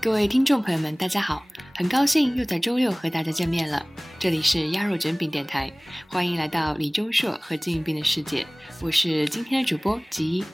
各位听众朋友们，大家好，很高兴又在周六和大家见面了。这里是鸭肉卷饼电台，欢迎来到李钟硕和金宇彬的世界，我是今天的主播吉一。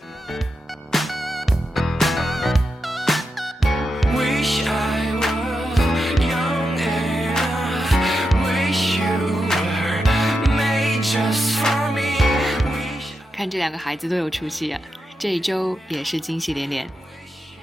看这两个孩子多有出息啊！这一周也是惊喜连连。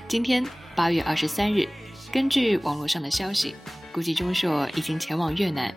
今天八月二十三日，根据网络上的消息，估计钟硕已经前往越南。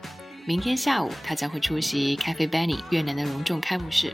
明天下午，他将会出席 Cafe Benny 越南的隆重开幕式。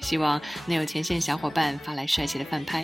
希望能有前线小伙伴发来帅气的饭拍。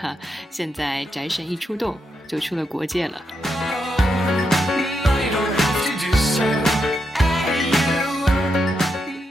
哈，现在宅神一出动，就出了国界了。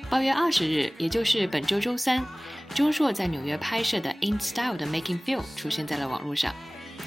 八月二十日，也就是本周周三，钟硕在纽约拍摄的《In Style》的 Making Feel 出现在了网络上。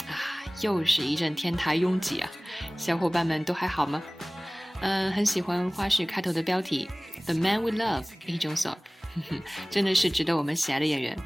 啊，又是一阵天台拥挤啊！小伙伴们都还好吗？嗯，很喜欢花絮开头的标题《The Man We Love》一种所，哼哼，真的是值得我们喜爱的演员。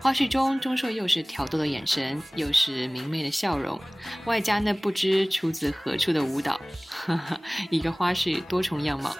花絮中，钟硕又是挑逗的眼神，又是明媚的笑容，外加那不知出自何处的舞蹈，哈哈，一个花絮多重样貌。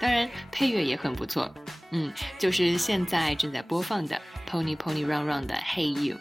当然，配乐也很不错，嗯，就是现在正在播放的《Pony Pony Run Run》的《Hey You》。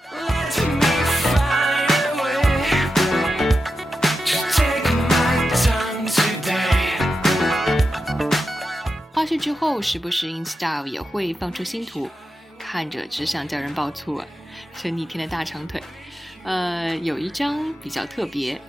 之后，时不时 In Style 也会放出新图，看着只想叫人爆粗啊！这逆天的大长腿，呃，有一张比较特别，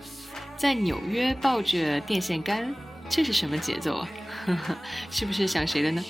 在纽约抱着电线杆，这是什么节奏啊？呵呵，是不是想谁的呢？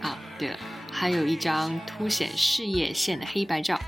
啊，对了，还有一张凸显事业线的黑白照，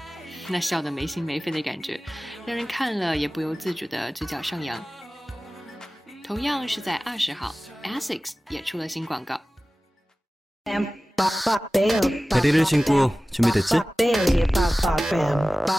那笑得没心没肺的感觉，让人看了也不由自主的嘴角上扬。同样是在二十号，Essex 也出了新广告。 다리를 신고 준비됐지?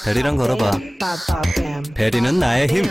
다리랑 걸어봐. 베리는 나의 힘.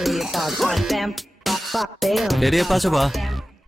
베리에 빠져봐.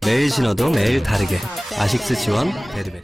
매일 신어도 매일 다르게. 아식스 지원 베리베리.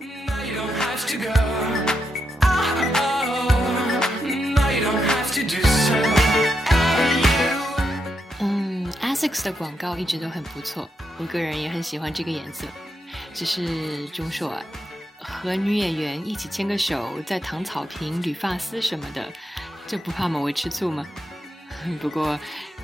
No, you don't have to go. Oh, oh, no, you don't have to do so. Hey, you. 嗯，Essex 的广告一直都很不错，我个人也很喜欢这个颜色。 只是钟硕，和女演员一起牵个手，在躺草坪、捋发丝什么的，这不怕某位吃醋吗？不过，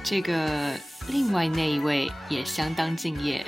这个另外那一位也相当敬业。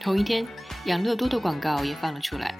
同一天，养乐多的广告也放了出来，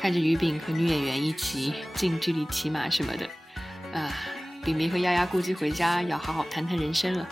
看着于饼和女演员一起近距离骑马什么的，啊，饼饼和丫丫估计回家要好好谈谈人生了。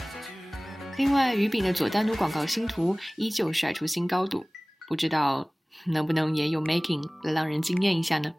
另外，鱼饼的佐丹奴广告新图依旧甩出新高度，不知道能不能也有 making 来让人惊艳一下呢？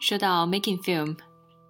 说到 making film，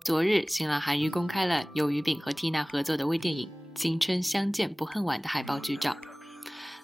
昨日新浪韩娱公开了由于饼和缇娜合作的微电影《青春相见不恨晚》的海报剧照。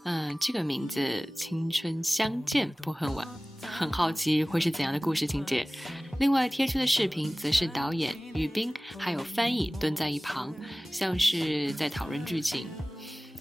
嗯，这个名字《青春相见不恨晚》，很好奇会是怎样的故事情节。另外贴出的视频则是导演于斌还有翻译蹲在一旁，像是在讨论剧情。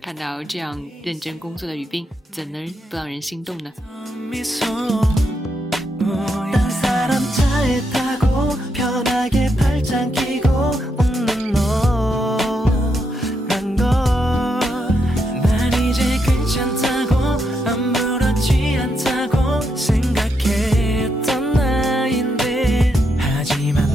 看到这样认真工作的于斌，怎能不让人心动呢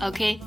？OK，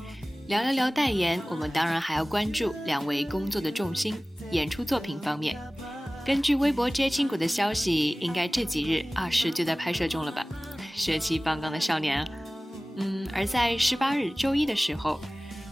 聊了聊代言，我们当然还要关注两位工作的重心——演出作品方面。根据微博 J 青谷的消息，应该这几日二十就在拍摄中了吧？血气方刚的少年啊！嗯，而在十八日周一的时候，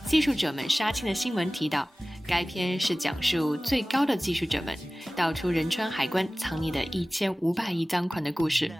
技术者们杀青的新闻提到，该片是讲述最高的技术者们道出仁川海关藏匿的一千五百亿赃款的故事。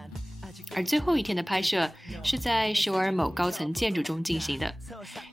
而最后一天的拍摄是在首尔某高层建筑中进行的，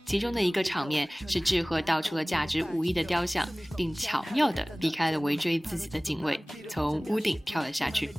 其中的一个场面是志贺道出了价值五亿的雕像，并巧妙地避开了围追自己的警卫，从屋顶跳了下去。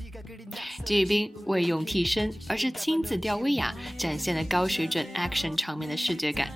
金宇彬未用替身，而是亲自吊威亚，展现了高水准 action 场面的视觉感。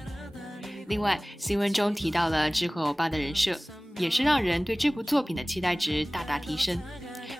另外，新闻中提到了志和欧巴的人设，也是让人对这部作品的期待值大大提升。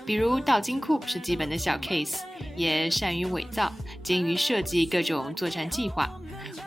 比如倒金库是基本的小 case，也善于伪造，精于设计各种作战计划，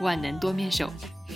万能多面手，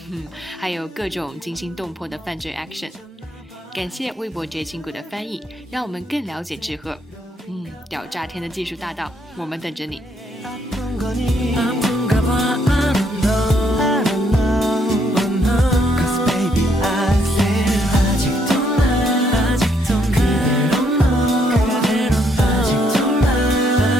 还有各种惊心动魄的犯罪 action。感谢微博绝情谷的翻译，让我们更了解志贺。嗯，屌炸天的技术大道，我们等着你。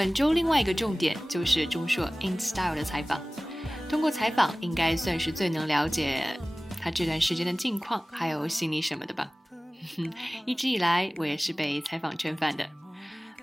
本周另外一个重点就是钟硕 In Style 的采访。通过采访，应该算是最能了解他这段时间的近况，还有心理什么的吧。一直以来，我也是被采访圈饭的。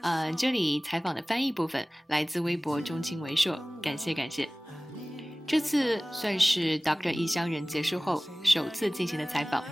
呃，这里采访的翻译部分来自微博中青为硕，感谢感谢。这次算是 Doctor 异乡人结束后首次进行的采访。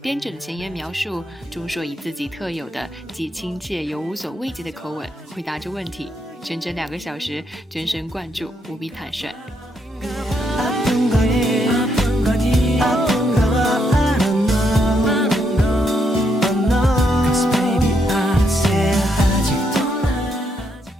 编者的前言描述，钟硕以自己特有的既亲切又无所畏惧的口吻回答着问题，整整两个小时，全神贯注，无比坦率。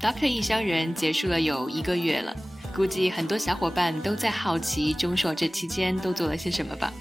Doctor 异乡人结束了有一个月了，估计很多小伙伴都在好奇钟硕这期间都做了些什么吧。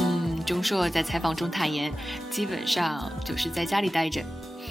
嗯，钟硕在采访中坦言，基本上就是在家里待着。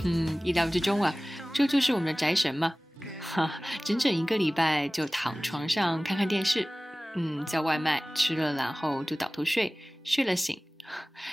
嗯，意料之中啊，这就是我们的宅神嘛。哈，整整一个礼拜就躺床上看看电视，嗯，叫外卖，吃了然后就倒头睡，睡了醒。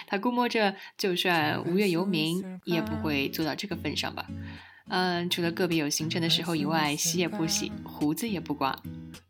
他估摸着，就算无业游民，也不会做到这个份上吧。嗯，除了个别有行程的时候以外，洗也不洗，胡子也不刮。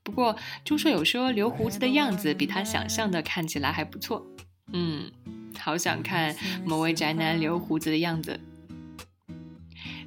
不过钟硕友说留胡子的样子比他想象的看起来还不错。嗯，好想看某位宅男留胡子的样子。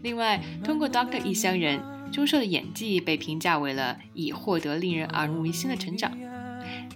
另外，通过 Doctor 异乡人，钟硕的演技被评价为了已获得令人耳目一新的成长。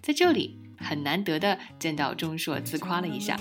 在这里，很难得的见到钟硕自夸了一下。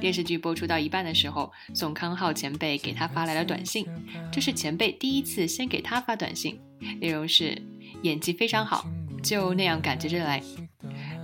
电视剧播出到一半的时候，宋康昊前辈给他发来了短信，这是前辈第一次先给他发短信，内容是演技非常好，就那样感觉着来。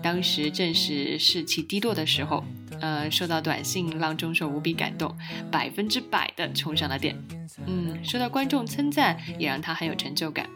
当时正是士气低落的时候，呃，收到短信让钟硕无比感动，百分之百的冲上了电。嗯，受到观众称赞也让他很有成就感。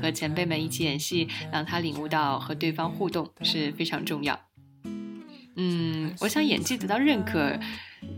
和前辈们一起演戏，让他领悟到和对方互动是非常重要。嗯，我想演技得到认可，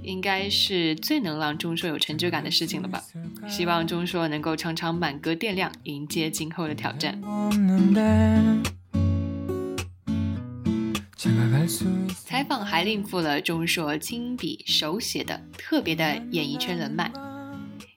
应该是最能让钟硕有成就感的事情了吧。希望钟硕能够常常满格电量，迎接今后的挑战。采访还另附了钟硕亲笔手写的特别的演艺圈人脉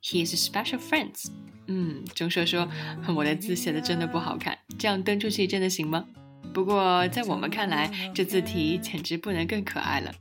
，His special friends。嗯，钟硕说我的字写的真的不好看，这样登出去真的行吗？不过在我们看来，这字体简直不能更可爱了。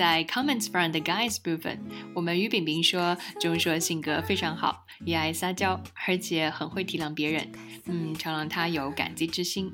在 comments from the guys 部分，我们于饼饼说钟硕性格非常好，也爱撒娇，而且很会体谅别人，嗯，常让他有感激之心。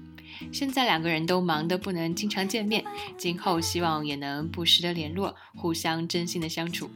现在两个人都忙得不能经常见面，今后希望也能不时的联络，互相真心的相处。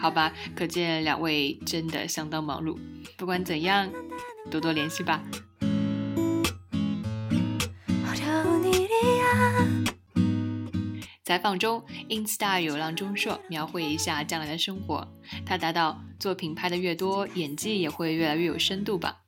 好吧，可见两位真的相当忙碌，不管怎样，多多联系吧。好求你离。采访中，Insta 有让钟硕描绘一下将来的生活，他答道，作品拍的越多，演技也会越来越有深度吧。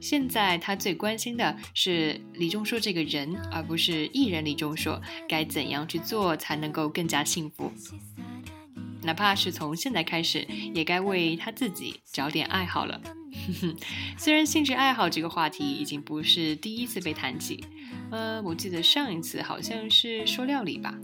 现在他最关心的是李钟硕这个人，而不是艺人李钟硕该怎样去做才能够更加幸福。哪怕是从现在开始，也该为他自己找点爱好了。哼哼，虽然兴趣爱好这个话题已经不是第一次被谈起。呃，我记得上一次好像是说料理吧。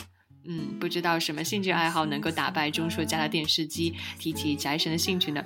嗯，不知道什么兴趣爱好能够打败钟硕家的电视机，提起宅神的兴趣呢？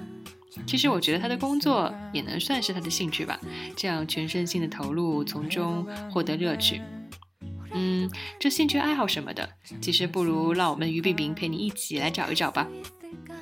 其实我觉得他的工作也能算是他的兴趣吧，这样全身心的投入，从中获得乐趣。嗯，这兴趣爱好什么的，其实不如让我们于炳炳陪你一起来找一找吧。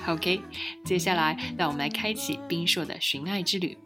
OK，接下来让我们来开启冰硕的寻爱之旅。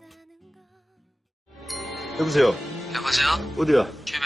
여보세요. 여보세요? 어디야? 집에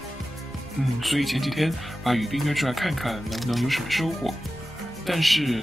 嗯，所以前几天把雨冰约出来看看，能不能有什么收获。但是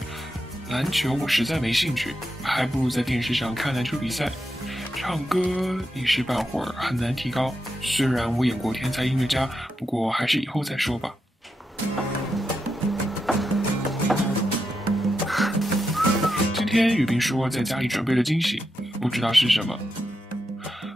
篮球我实在没兴趣，还不如在电视上看篮球比赛。唱歌一时半会儿很难提高，虽然我演过天才音乐家，不过还是以后再说吧。今天雨冰说在家里准备了惊喜，不知道是什么。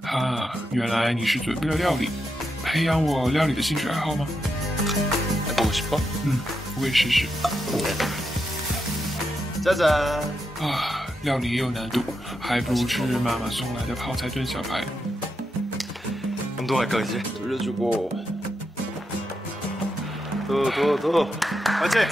啊，原来你是准备了料理，培养我料理的兴趣爱好吗？ 해보고 싶어? 嗯，我也试试。 짜잔. 啊，料理也有难度，还不如吃妈妈送来的泡菜炖小排。 운동할까 이제? 돌려주고. 더 더 더. 맞지?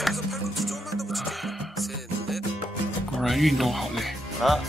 果然运动好累， 아.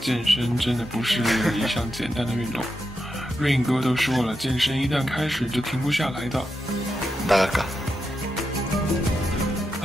健身真的不是一项简单的运动。 Rain 哥都说了，健身一旦开始就停不下来的。那个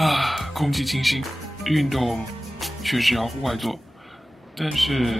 啊，空气清新，运动确实要户外做，但是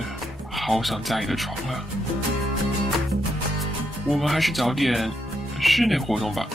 好想家里的床啊。我们还是找点室内活动吧。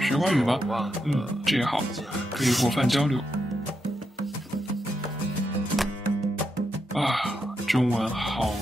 学外语吗？嗯，这也好，可以和饭交流。啊，中文好。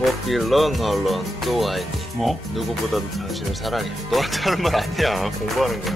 What you learn, how learn. 또 아이니. 么？ 누구보다도 당신을 사랑해. 너한테 하는 말 아니야. 공부하는 거야.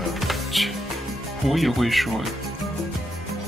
切，我也会说，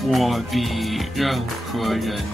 我比任何人，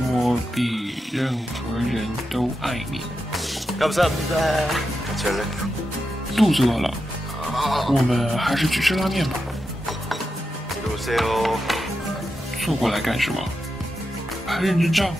我比任何人都爱你。 감사합니다. 같이 할래? 肚子饿了，我们还是去吃拉面吧。 이리 오세요. 坐过来干什么？拍认真照。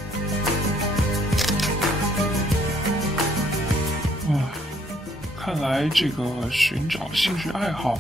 看来这个寻找兴趣爱好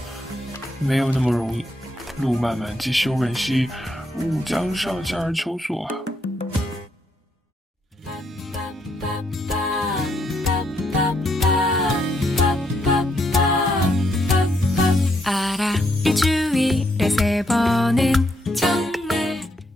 没有那么容易。路漫漫其修远兮，吾将上下而求索啊！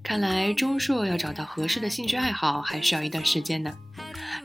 看来钟硕要找到合适的兴趣爱好，还需要一段时间呢。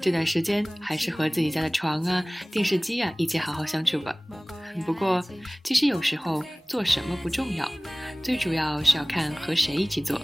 这段时间还是和自己家的床啊、电视机啊一起好好相处吧。不过，其实有时候做什么不重要，最主要是要看和谁一起做。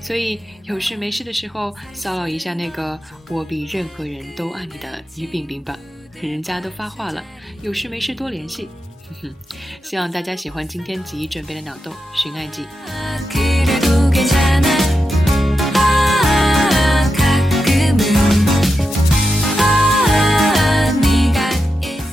所以有事没事的时候骚扰一下那个我比任何人都爱你的于冰冰吧，人家都发话了，有事没事多联系。哼哼，希望大家喜欢今天吉准备的脑洞寻爱记。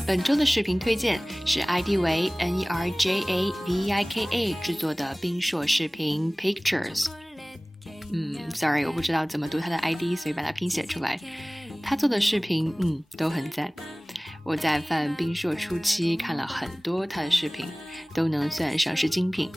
本周的视频推荐是 ID 为 N E R J A V I K A 制作的冰硕视频 Pictures。嗯，sorry，我不知道怎么读他的 ID，所以把它拼写出来。他做的视频，嗯，都很赞。我在犯冰硕初期看了很多他的视频，都能算上是精品。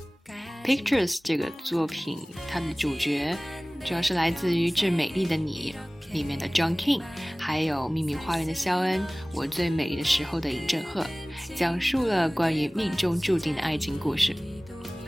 Pictures 这个作品，它的主角主要是来自于《致美丽的你》里面的 John King，还有《秘密花园》的肖恩，《我最美丽的时候》的尹正赫，讲述了关于命中注定的爱情故事。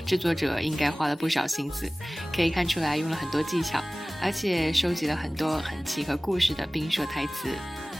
制作者应该花了不少心思，可以看出来用了很多技巧，而且收集了很多很契合故事的冰硕台词。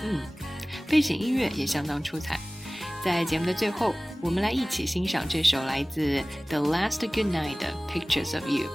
嗯，背景音乐也相当出彩。在节目的最后，我们来一起欣赏这首来自 The Last Good Night 的《Pictures of You》。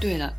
对了，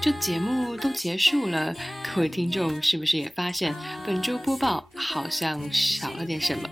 这节目都结束了，各位听众是不是也发现本周播报好像少了点什么，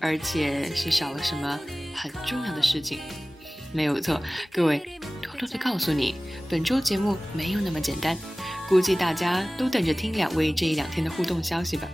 而且是少了什么很重要的事情？没有错，各位，偷偷的告诉你，本周节目没有那么简单，估计大家都等着听两位这一两天的互动消息吧。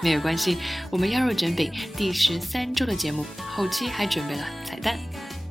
没有关系，我们妖肉整饼第十三周的节目后期还准备了彩蛋，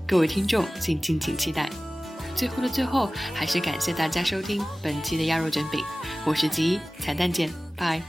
各位听众请敬请期待。最后的最后，还是感谢大家收听本期的鸭肉卷饼，我是吉，彩蛋见，拜。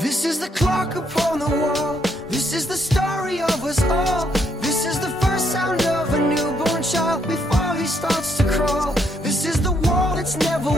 This is the clock upon the wall. This is the story of us all. This is the first sound of a newborn child before he starts to crawl. This is the war that's never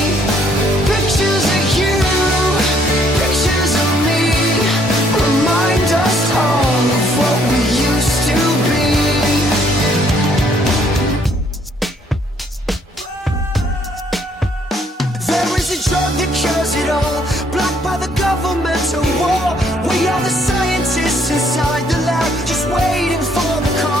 drug that cures it all, blocked by the governmental war. We are the scientists inside the lab, just waiting for the call.